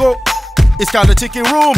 go. It's called the tiki room.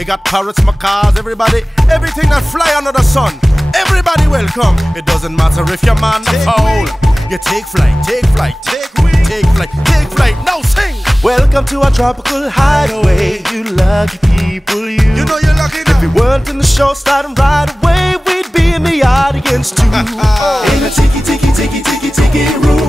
It got parrots, macaws, everybody, everything that fly under the sun. Everybody welcome. It doesn't matter if you're man or fowl. You take flight, take flight, take wing, take flight, take flight. Now sing. Welcome to our tropical hideaway, you lucky people. You, You know you're lucky now. if we weren't in the show starting right away, we'd be in the audience too. In the tiki tiki tiki tiki tiki room, in the tiki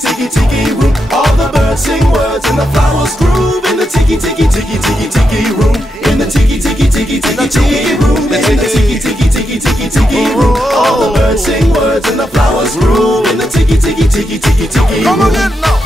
tiki tiki room, all the birds sing words and the flowers groove. In the tiki tiki tiki tiki tiki room, in the tiki tiki tiki tiki tiki room, in the tiki tiki tiki tiki tiki room, all the birds sing words and the flowers groove. In the tiki tiki tiki tiki tiki Come room. again now.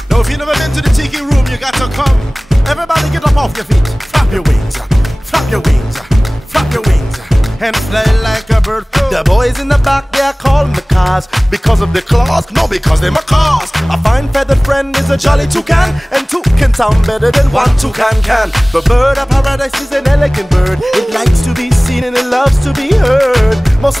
Now, if you've never been to the tiki room, you got to come. Everybody get up off your feet. Flap your wings. uh, Flap your wings. uh, Flap your wings. Uh, And fly like a bird. The boys in the back, they're calling the cars because of the claws, no, because they're macaws. A fine feathered friend is a jolly toucan, and two can sound better than one toucan can. The bird of paradise is an elegant bird. It likes to be seen and it loves to be heard. Most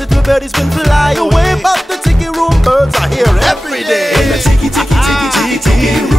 little birdies will fly away, but the tiki room birds are here every day. In the tiki tiki tiki tiki tiki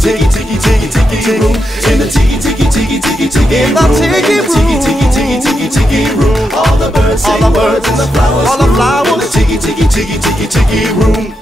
tiki tiki tiki tiki tiki room, in the tiki tiki tiki tiki tiki room, in the tiki tiki tiki tiki tiki room, all the birds All sing the words birds, and the flowers all the groove. In flowers. the tiki tiki tiki tiki tiki room,